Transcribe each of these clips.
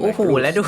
โอ้โหแล้วดู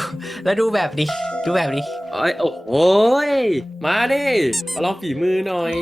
แล้วดูแบบดิดูแบบดิเอ้ยโอ้โหยมาดิมาลองฝีมือหน่อย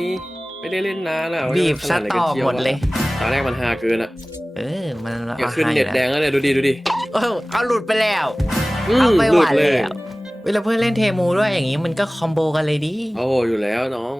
ไม่ได้เล่นนานแล้วบีบขสนาดไหนตกันอชีวหมดเลยตอนแรกมันฮาเกินอะ เออมันเดี๋ยวขึ้นอาเน็ตให้แดงแล้วเนี่ยดูดิดูดิเออเอาหลุดไปแล้วอืมเอาไปหหลุวาดนเลยแล้วเวลาเพื่อนเล่นเทมูด้วยอย่างงี้มันก็คอมโบกันเลยดิโอ้อยู่แล้วน้อง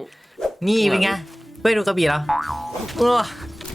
นี่เป็นไงเพื่อนดูกระบี่แล้ว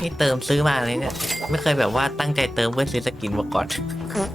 นี่เติมซื้อมาเลยเนี่ย ไม่เคยแบบว่าตั้งใจเติมเพื่อซื้อสกินมาก่อน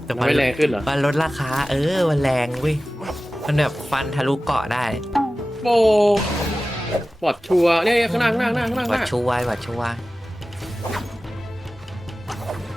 แต่มันไม่แรงขึ้นเหรอมันลดราคา เออ มันแรงเว้ย มันแบบฟันทะลุเกาะได้โปปลอดชัวร์เนี่ยข้างหน้าข้างหน้าข้างหน้าข้างหน้าวัดชูวายวัดชูวาย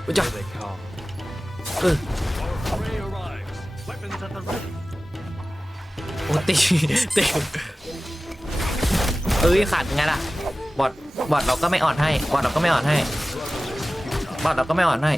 อุ้ยจ้ะ They come. เออ Prey arrives. Weapons at the ready. โอ้ตีตีเอ้ยขัดไงล่ะบอด บอดเราก็ไม่อ่อนให้บอดเราก็ไม่อ่อนให้บอดเราก็ไม่อ่อนให้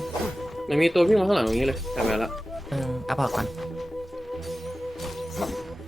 มันมีตัววิ่งมาข้างหลังตรงนี้เลยทำไมละเออเอาบอกก่อน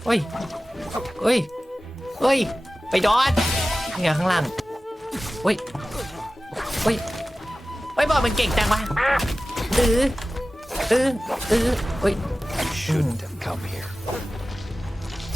เฮ้ยเฮ้ยเฮ้ย ไปดอนนี่ไงข้างล่างเฮ้ยเฮ้ยเฮ้ยบอดมันเก่งจังวะเออเออเออเฮ้ย You shouldn't have come here.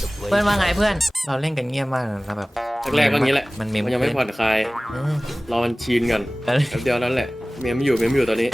The เพื่อน blade ว่าไงเพื่อน เราเล่นกันเงียบมากเลยนะแบบ แรกๆก็งี้แหละมันเมมมันยังไม่ผ่อนคลายเออรอมันชินก่อนเออแป๊บเดียวนั้นแหละ เมมอยู่เมมอยู่ตอนนี้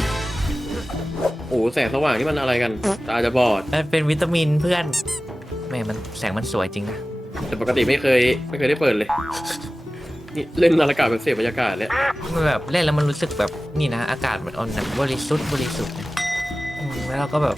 โอ้โหแสงสว่างนี่มันอะไรกัน ตาจะบอดมันเป็นวิตามินเพื่อนแม่มันแสงมันสวยจริงนะแต่ปกติไม่เคยไม่เคยได้เปิดเลย นี่เล่นอากาศแบบเสพบรรยากาศเลยมันแบบเล่นแล้วมันรู้สึกแบบนี่นะ อากาศมันอ่อนหนักบริสุทธิ์บริสุทธิ์อืมแล้วเราก็แบบ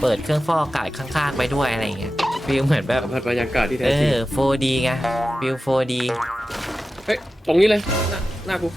เปิดเครื่องฟอกอากาศข้างๆไปด้วยอะไรอย่างเงี้ย ฟิลเหมือนแบบสัมผัสบรรยากาศที่แท้เอจริงอ 4D ไงฟิล 4D เฮ้ยตรงนี้เลยหน้าหน้ากู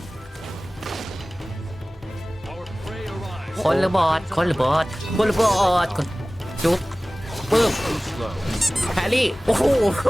Our prey arrives. คนหรือบอดคนหรือบอดคนหรือบอดคนจุ๊บปึ๊บ Too slow. แฮร์รี่โอ้โห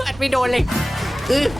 อัดไม่โดนเลยอึ๊บ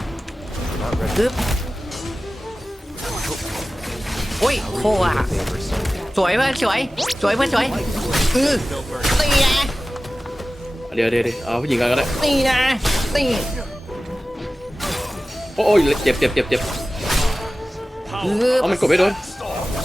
Not ready. อึ๊บโอ้ยโคอะสวยเพื่อนสวยสวยเพื่อนสวยอือตีนะ เดี๋ยวเดี๋ยวเดี๋ยวเอาผู้หญิงกันก็ได้ตีนะตีโอ้โอ้ยเจ็บเจ็บเจ็บเจ็บอือเอามันกดไม่โดน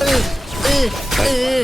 อืออืออือ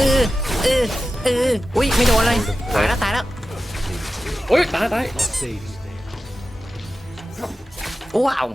อืออืออืออุ้ยไม่โดนเลยตายแล้วตายแล้วโอ้ยตายตาย I'll save you. ว้าว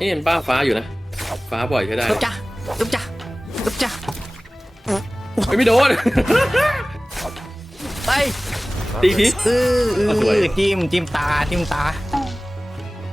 นี่เป็นป้าฟ้าอยู่นะ ฟ้าบ่อยใช้ได้ลุบจ้า ลุบจ้าลุบจ้าเฮ้ยไม่โดน ไปตีพีอืออืเอาสวย อจิ้มจิ้มตาจิ้มตา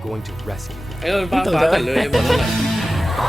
I'm going to rescue you. ไอ้เราเป็นป้าฟ้ากันเลยหมดแล้วแหละ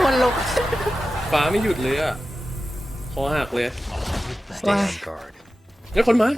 คนลุกฟ้าไม่หยุดเลยอะคอหักเลย Stay Why? on guard. เฮ้ยคนมา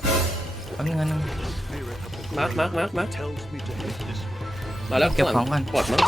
แป๊บนึงนะ มาร์คมาร์คมาร์คมาร์ค Tells me to head this way. มาแล้วเก็บของก่อน ปลอดมั้ง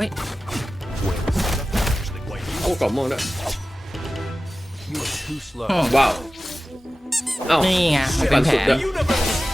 Wait. Actually, wait. โอ้กรอบม่วงด้วย You are too slow. อืมว้าวเอ้านี่ไงมันเป็นแผสุดนด้วย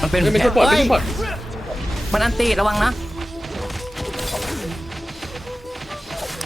มันเป็นเฮ้ยไม่แผใช่นปลอดไม่เฮ้ยใช่ปลอดมันอันตีระวังนะ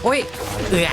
โอ้ยเอือ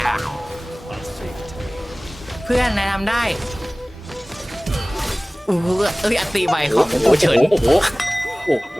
I'll save it. เพื่อนนายทำได้อู้หูเอ้ยอันตีใบเขาโอ้โหเฉินโอ้โหโอ้โห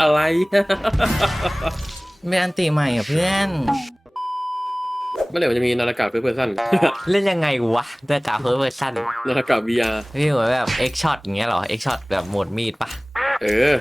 อะไรเป็นอันตีใหม่อะเพื่อน เมื่อไหร่มันจะมีนาฬิกาเพื่อเพื่อนสั้นเล่นยังไงวะเดือกาเพิ่มเวอร์ชันนาฬิกา VR พี่เหมือนแบบเอ็กช็อตอย่างเงี้ยเหรอเอ็กช็อตแบบโหมดมีดปะเออ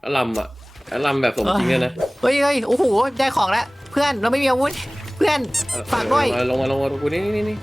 แล้วลำอะแล้วลำแบบสมจริงเลยนะเฮ้ยเฮ้ยโอ้โหได้ของแล้วเพื่อนเราไม่มีอาวุธเพื่อนเออฝากด้วยเออลงมาลงมาลงมากูนี่นี่นี่นี่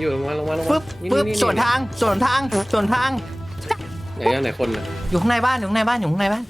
อยู่ลงมาลงมาลงมาปึ๊บนี่ปึ๊บนี่สวนทางสวนทางสวนทางไหนอะไหนคนน่ะอยู่ข้างในบ้านอยู่ข้างในบ้านอยู่ข้างในบ้าน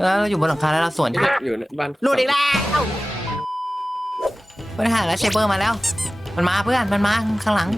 แล้วเราอยู่บนหลังคาแล้วเราสวนนี่อยู่ในบ้านหลุดอีกแล้วปัญหาแล้วเชเบอร์มาแล้ว มันมาเพื่อนมันมาข้างหลัง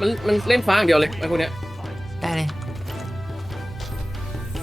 มันมันเล่นฟ้าอย่างเดียวเลยไอ้พวกเนี้ยได้เลย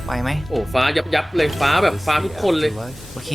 ไหวไหมโอ้ฟ้ายับยับเลยฟ้าแบบฟ้าทุกคนเลย Life โอเค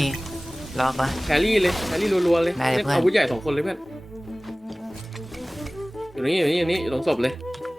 รอก่อนแครี่เลยแครี่รัวๆเลยได้เลยเล่นเพื่อนอาวุธใหญ่สองคนเลยเพื่อนอยู่นี่อยู่นี่อยู่นี่อยู่ตรงศพเลย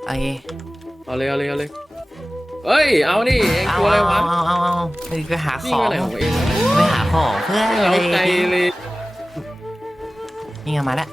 โอเคเอาเลยเอาเลยเอาเลย เฮ้ย เอานี่เองกลัวอะไรวะเอาเอาเอาเอ้ยก็หาของไปหาของเพื่อนเลย นี่ไงมาแล้ว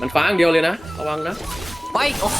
มันฟางเดียวเลยนะ ระวังนะ โอ้ยโอ้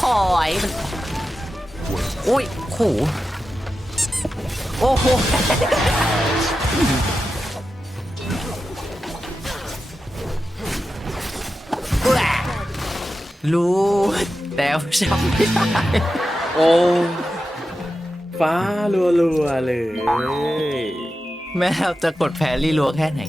ยมันโอ้ยโอ้หโอ้โหรู้แต่ว่าชอบไม่ได้ โอ้ ฟ้ารัวๆเลย แม่เราจะกดแพ้รีรัวแค่ไหน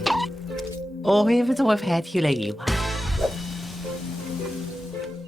โอ้ยไม่ต้องไปแพ้ที่อะไรอีกวะ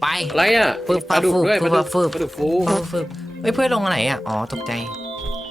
ไป อะไรอะฟึบปลาดุกด้วยฟึปบลาดุกฟึบ ปลาดุกฟูฟึบฟึบเฮ้ยเพื่อนลงอันไหนอะ อ๋อตกใจ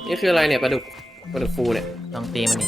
นี่คืออะไรเนี่ยปลาดุกปลาดุกฟูเนี่ย ลองตีมันดิ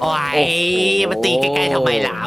โอ้ยโอ้โห มาตีใกล้ๆทำไมเรา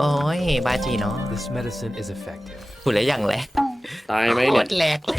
โอ้ย บาจีเนาะ This medicine is effective. พูดแล้วอย่างแรงตายไหมโคเนี่ยตรแรงเลย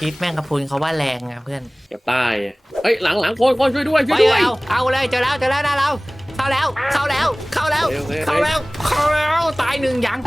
พิษแม่งกระพุนเขาว่าแรงอะเพื่อนเกือบตายอะเฮ้ยหลังหลังโคนโคนช่วยด้วยช่วยไปด้วย เอาเอาเลยเจอแล้วเจอแล้วนะเรา เข้าแล้วเข้าแล้วเข้าแล้วเร็วเร็วเข้าแล้วเข้าแล้วตายหนึ่งยัง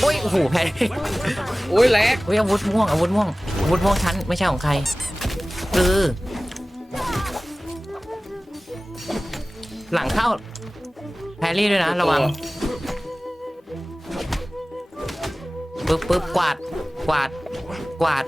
โอ้ยโอ้โหแพ้โอ้ยแหลกเฮ้ยอาวุธม่วงอาวุธม่วงอาวุธม่วงชั้นไม่ใช่ของใครเออหลังเข้าแพรรี่ด้วยนะระวังปึ๊บปึ๊บกวาดกวาดกวาด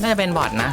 น่าจะเป็นบอทนะ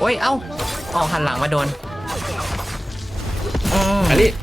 โอ้ย เอ้าออกหันหลังมาโดนอืมอันนี้ Blade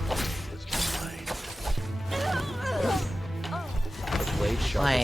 โอ้ sharp. ย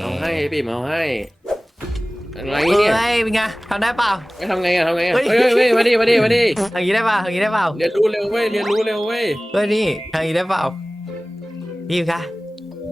เอาให้พี่เอาให้อะไรเฮ้เนี่ยยเป็นไงทำได้เปล่าไม่ทำไงอะทำไงอะเฮ้ยเฮ้ยเฮ้ยเฮ้ยมาดิมาดิมาดิทำอย่างนี้ได้เปล่าทำอย่างนี้ได้เปล่าเรียนรู้เร็วเว้ยเรียนรู้เร็วเว้ยเฮ้ยนี่ทำอย่างนี้ได้เปล่า นี่ค่ะ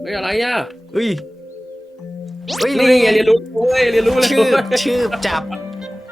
เฮ้ยอะไรอะอุ้ยอุ้ยนี่ไงเรียนรู้เว้ยเรียนรู้เร็วชื่อเว้ยชื่อจับ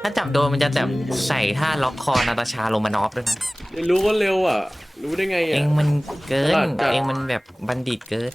ถ้าจับโดนมันจะแบบใส่ท่าล็อกคอนาตาชาโรมานอฟด้วยนะเรียนรู้ก็เร็วอะ รู้ได้ไงเออะงมันเกินฉลาดจัดเองมันแบบบัณฑิตเกิน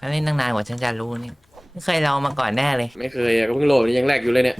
ถ้าเล่นตั้งนานกว่าฉันจะรู้นี่ไม่เคยลองมาก่อนแน่เลย ไม่เคยอะก็เพิ่งโหลดนี่ยังแรกอยู่เลยเนี่ย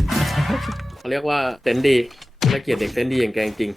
เขาเรียกว่าเซนดีฉันละเกียดเด็กเซนดีอย่างแกงจริง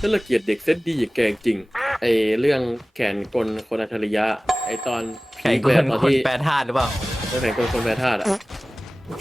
ฉันละเกียดเด็กเซนดีอย่างแกงจริง ไอเรื่องแขนกลคนอัจฉริยะ ไอตอนไก่พีคคเลยนอะตอนคนที่แปรธาตุหรือเปล่า เรื่องแขนกลคนแปรธาตุอะ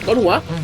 ต้นหัว อืม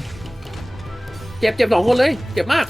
เจ็บเจ็บสองคนเลย เจ็บมาก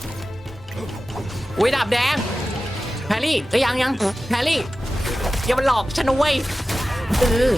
อุ้ยดาบแดงแพรรี่เอ้ยยังยังแพรรี่อย่ามาหลอกฉันนะเว้ยเออ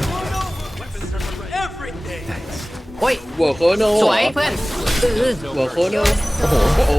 โอ้ย หัวโคโนสวยเพื่อนเออหัวโคโนโอ้โหโอ้โห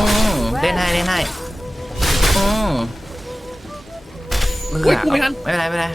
อืมเล่นให้เล่นให้อืม เฮ้ยกูไม่ทัน ไม่เป็นไรไม่เป็นไร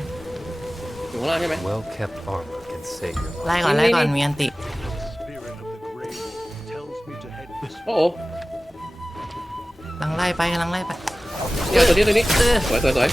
อยู่ข้างล่างใช่ไหม Well kept armor can save your life. ไล่ก่อนไล่ก่อนมีอันติ Spirit of the Grey Wolf tells me to head this โอ้โหกำลังไล่ไปกำลังไล่ไป เนี่ยตัวนี้ตัวนี้เออ สวยสวยสวย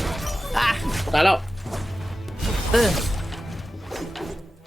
อะตายแล้วเออ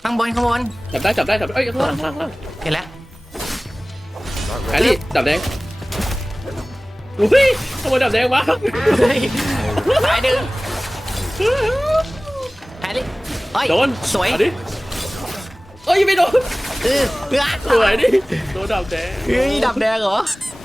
ข้างบนข้างบนจับได้จับได้จับได้เอ้ยข้างล่างข้างล่างข้างล่างเห็นแล้วแฮร์รี่ดับแดงอุ้ยขโมยดับแดงวะเฮ้ยตายดึง แพรรี่เอ้ยโดนสวยเอาดิเอ้ยไม่โดนเออเออสวยดิโดนดับแดงเฮ้ยดับแดงเหรอ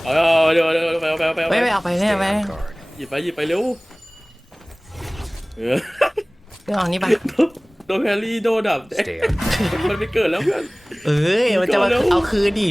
เอาเอาเดี๋ยวเดี๋ยวไปเอาไปเอาไปเอาไม่ไปไม่เอาไปไม่เอาไป Stay on guard. หยิบไปหยิบไปเร็วเออไม่เอานี่ไปโดนแฮร์รี่โดนดับแดง Stay on. มันไม่เกิดแล้วเพื่อนเอ้ยมันจะมาเร็วเอาคืนดิ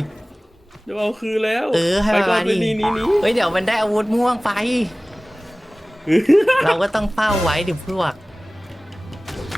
เดี๋ยวเอาคืนแล้ว เออให้ไปมันก่อนมาไปดินี่นี่นี่เฮ้ยเดี๋ยวมันได้อาวุธม่วงไป เราก็ต้องเฝ้าไว้ดิพวก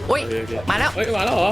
อุ้ยโอเคโอเคมาแล้ว เฮ้ยมาแล้วเหรอ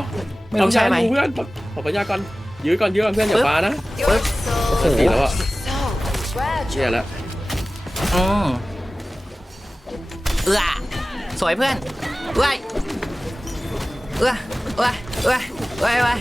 ไม่รู้ใช่ไหมทำยาดูเพื่อนขอปัญญาก่อนยื้อก่อนยื้อก่อนเพื่อนอย่าปึ๊บปานะปึ๊บโอ้โหตีแล้วอะ So tragic. เนี่ยแล้วอืมเอื้อสวยเพื่อนเอ้ยเอื้อเอ้ยเอ้ยเอ้ยเอ้ย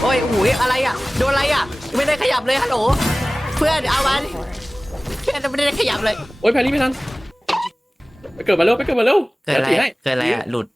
โอ้ยโอ้โหอะไรอะ โดนอะไรอะ ไม่ได้ขยับเลยฮัลโหล เพื่อนเอามันเพื่อนไม่ได้ขยับเลย โอ๊ยแพรรี่ไม่ทันไป เกิดมาเร็วไปเกิดมาเร็วเกิดอะไรดี๋ยวตีให้เกิดอะไรอะหลุด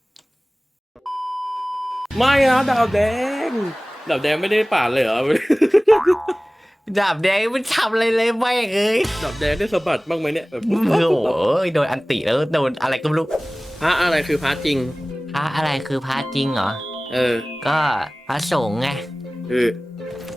ไม่นะดาวแดง ดาวแดงไม่ได้ปาดเลยเหรอ ดาบแดงมันทำอะไรเลยแม่งเอ้ยดาวแดงได้สะบัดบ้างไหมเนี่ยแบบโอ้โหโดนอันติแล้วโดนอะไรก็ไม่รู้พระอะไรคือพระจริง พระอะไรคือพระจริงเหรอ เออก็พระสงฆ์ไง เออ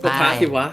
ก็พระสิวะ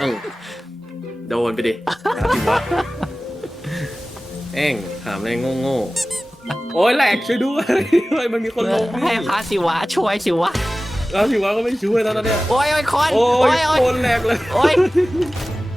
อืมโดนไปดิพระสิวะ แองถามอะไรโง่ๆโอ้ยแหลกช่วยด้วยเฮ้ยมันมีคนลงให้พระศิวะช่วยสิวะ แล้วสิวะก็ไม่ช่วยแล้วนะเนี่ย โอ้ยโอ้ยคนโอ้โอ้ยยโอ้ยคนแหลกเลยโอ้ย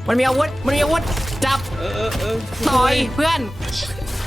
มันมีอาวุธมันมีอาวุธจับเออเออเออต่อยเพื่อน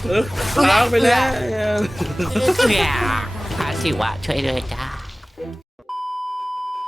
เออล้างไปแล้วเนี่ยพระศิวะช่วยเลยจ้า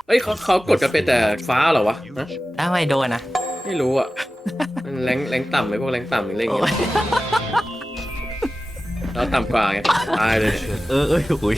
เอ้ยเขาเขากดกันเป็นแต่ฟ้าเหรอวะฮะแล้วทำไมโดนนะ ไม่รู้อะ มันแรงแรงต่ำไหมพวกแรงต่ำหรืออะไรอย่างเงี้ยเราต่ำกว่าไงตายเลยเออเออโอ้ย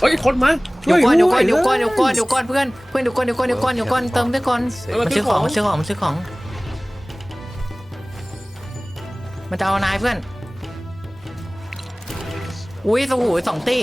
เฮ้ยคนมาช่เดี๋วยยวก่อนเดี๋ยวก่อนด้เดี๋ยวก่อนเดี๋ยวก่อนเดี๋ยวก่อนเพื่อนเพื่อนเดี๋ยวก่อนเดี๋ยวก่อนเดี๋ยวก่อนเดี๋ยวก่อนเติมด้วยก่อนเออมันซื้อของมันซื้อของมันซื้อของมันจะเอานายเพื่อนอุ้ยสหูสองตี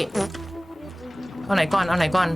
เอาไหนก่อนเอาไหนก่อน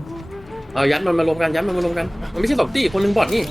เอายัดมันมารวมกันยัดมันมารวมกัน มันไม่ใช่สองตีคนหนึงบอดนี่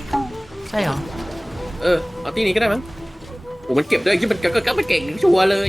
ใช่เหรอ เออเอาตีนี้ก็ได้มั้งโอ้มันเก็บด้วยที่มันก็ก็ก็มันเก่งชัวร์เลย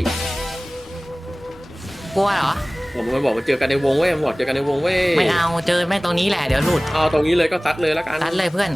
กลัวเหรอ ผมมันบอกมันเจอกันในวงเว้ยมันบอกเจอกันในวงเว้ยไม่เอาเจอแม่งตรงนี้แหละเดี๋ยวหลุดเอาตรงนี้เลยก็ซัดเลยแล้วกันตัดเลยเพื่อน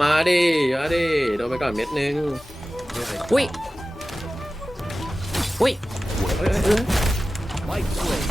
มาดิมาดิโดนไปก่อนเม็ดนึงอุ้ยอุ้ยเอ้ยเอ้ยเอ้ย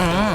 อืม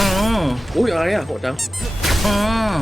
อืมอุ้ยอะไรอะโหดจัง อืม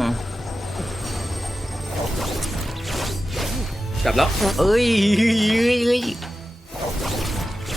จับแล้วเอ้ยเอ้ยเอ้ย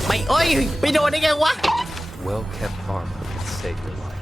ไม่เอ้ยไปโดนได้ไงวะ Well kept armor can save your life.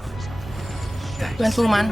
เพื่อนสู้มัน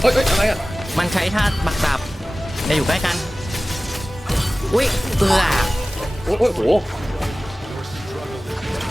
เฮ้ยเฮ้ยอะไรอะมันใช้ท่าบักดับอย่าอยู่ใกล้กัน อุ้ยเอือโอ้ยโอ้ยโห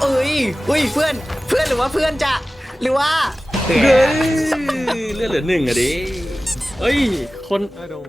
เอ้ยอุ้ยเพื่อน เพื่อนหรือว่าเพื่อนจะ หรือว่าเฮ้ยเลือดเหลือหนึ่งอะดิเฮ้ย คน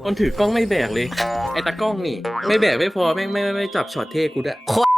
คนถือกล้องไม่แบกเลย ไอ้ตากล้องนี่ ไม่แบกไม่พอแม่งไม่ไม่ไม่จับช็อตเท่กูด้วย โคตร